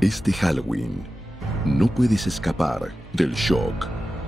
Este Halloween no puedes escapar del shock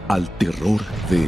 al terror de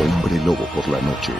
Hombre Lobo por la noche.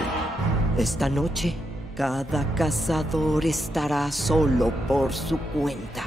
Esta noche, cada cazador estará solo por su cuenta.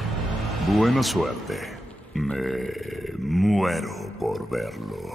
Buena suerte. Me muero por verlo.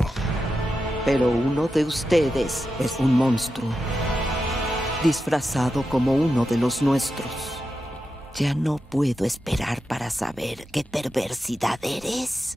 Pero uno de ustedes es un monstruo, disfrazado como uno de los nuestros. Ya no puedo esperar para saber qué perversidad eres.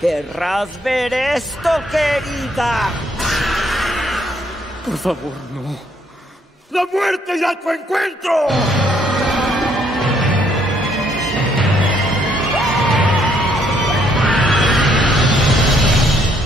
¿Querrás ver esto, querida? Por favor, no. ¡La muerte es a tu encuentro!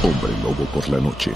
Hombre Lobo por la noche.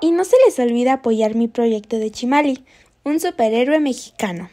Y no se les olvide apoyar mi proyecto de Chimali, un superhéroe mexicano.